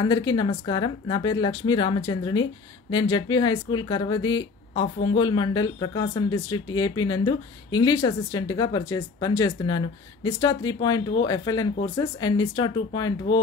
అందరికీ నమస్కారం. నా పేరు లక్ష్మీ రామచంద్రుని. నేను ZP high school Karavadi of Ongole mandal Prakasam district AP నందు ఇంగ్లీష్ అసిస్టెంట్గా పనిచే పనిచేస్తున్నాను. NISHTHA three point O FLN courses and NISHTHA two point O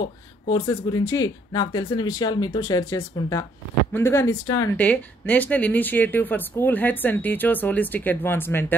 courses గురించి నాకు తెలిసిన విషయాలు మీతో షేర్ చేసుకుంటా. ముందుగా నిస్టా అంటే national initiative for school heads and teachers holistic advancement.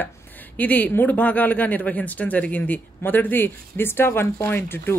ఇది మూడు భాగాలుగా నిర్వహించడం జరిగింది. మొదటిది NISHTHA one point two.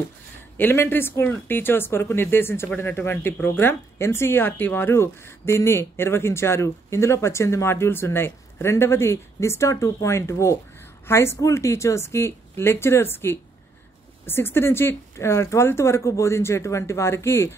Elementary school teachers కొరకు నిర్దేశించబడినటువంటి ప్రోగ్రాం ఎన్సీఈఆర్టీ వారు దీన్ని నిర్వహించారు. ఇందులో పద్దెనిమిది మాడ్యూల్స్ ఉన్నాయి. రెండవది NISHTHA two point O. High school టీచర్స్కి లెక్చరర్స్కి సిక్స్త్ నుంచి ట్వెల్త్ వరకు బోధించేటువంటి వారికి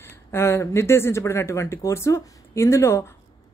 నిర్దేశించబడినటువంటి కోర్సు. ఇందులో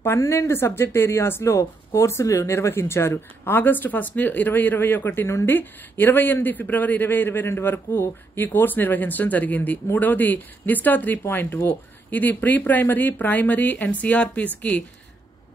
పన్నెండు సబ్జెక్ట్ ఏరియాస్లో కోర్సులు నిర్వహించారు. ఆగస్టు ఫస్ట్ ఇరవై ఇరవై ఒకటి నుండి ఇరవై ఎనిమిది ఫిబ్రవరి ఇరవై ఇరవై రెండు వరకు ఈ కోర్సు నిర్వహించడం జరిగింది. మూడవది నిస్టా త్రీ పాయింట్ ఓ. ఇది ప్రీ ప్రైమరీ ప్రైమరీ అండ్ సిఆర్పిస్కి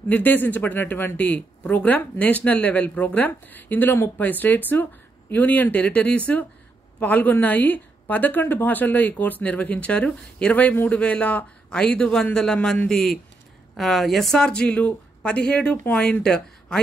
నిర్దేశించబడినటువంటి ప్రోగ్రాం నేషనల్ లెవెల్ ప్రోగ్రామ్ ఇందులో ముప్పై స్టేట్స్ యూనియన్ టెరిటరీస్ పాల్గొన్నాయి. పదకొండు భాషల్లో ఈ కోర్సు నిర్వహించారు. ఇరవై మూడు వేల ఐదు వందల మంది ఎస్ఆర్జీలు పదిహేడు పాయింట్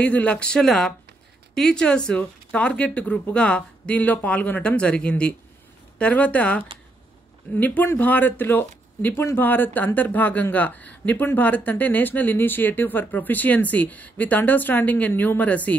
ఐదు లక్షల టీచర్స్ టార్గెట్ గ్రూపుగా దీనిలో పాల్గొనడం జరిగింది. తర్వాత నిపుణ్ భారత్లో నిపుణ్ భారత్ అంతర్భాగంగా నిపుణ్ భారత్ అంటే national initiative for proficiency with understanding and numeracy.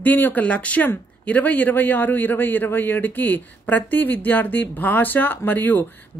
దీని యొక్క లక్ష్యం ఇరవై ఇరవై ఆరు ఇరవై ఇరవై ఏడుకి ప్రతి విద్యార్థి భాష మరియు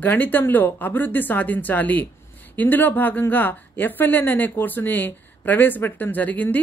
గణితంలో అభివృద్ధి సాధించాలి. ఇందులో భాగంగా ఎఫ్ఎల్ఎన్ అనే కోర్సుని ప్రవేశపెట్టడం జరిగింది.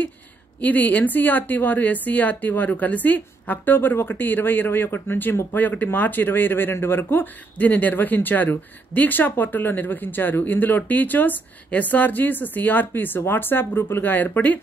ఇది ఎన్సీఆర్టీ వారు ఎస్సీఆర్టీ వారు కలిసి అక్టోబర్ ఒకటి ఇరవై ఇరవై ఒకటి నుంచి ముప్పై ఒకటి మార్చి ఇరవై ఇరవై రెండు వరకు దీన్ని నిర్వహించారు. దీక్షా పోర్టల్లో నిర్వహించారు. ఇందులో టీచర్స్ ఎస్ఆర్జీస్ సిఆర్పీస్ వాట్సాప్ గ్రూపులుగా ఏర్పడి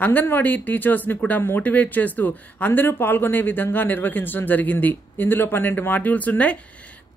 అంగన్వాడీ టీచర్స్ని కూడా మోటివేట్ చేస్తూ అందరూ పాల్గొనే విధంగా నిర్వహించడం జరిగింది. ఇందులో పన్నెండు మాడ్యూల్స్ ఉన్నాయి.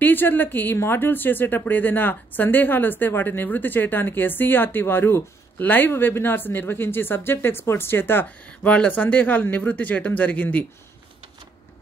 టీచర్లకి ఈ మాడ్యూల్స్ చేసేటప్పుడు ఏదైనా సందేహాలు వస్తే వాటిని నివృత్తి చేయడానికి ఎస్సీఆర్టీ వారు లైవ్ వెబినార్స్ నిర్వహించి సబ్జెక్ట్ ఎక్స్పర్ట్స్ చేత వాళ్ళ సందేహాలను నివృత్తి చేయడం జరిగింది.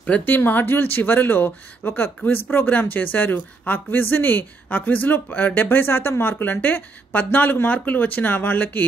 ప్రతి మాడ్యూల్ చివరలో ఒక క్విజ్ ప్రోగ్రామ్ చేశారు. ఆ క్విజ్ని ఆ క్విజ్లో డెబ్బై శాతం మార్కులు అంటే పద్నాలుగు మార్కులు వచ్చిన వాళ్ళకి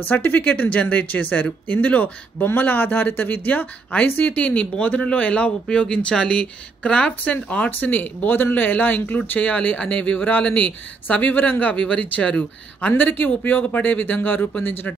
సర్టిఫికేట్ని జనరేట్ చేశారు. ఇందులో బొమ్మల ఆధారిత విద్య ఐసీటీని బోధనలో ఎలా ఉపయోగించాలి క్రాఫ్ట్స్ అండ్ ఆర్ట్స్ని బోధనలో ఎలా ఇంక్లూడ్ చేయాలి అనే వివరాలని సవివరంగా వివరించారు. అందరికీ ఉపయోగపడే విధంగా రూపొందించిన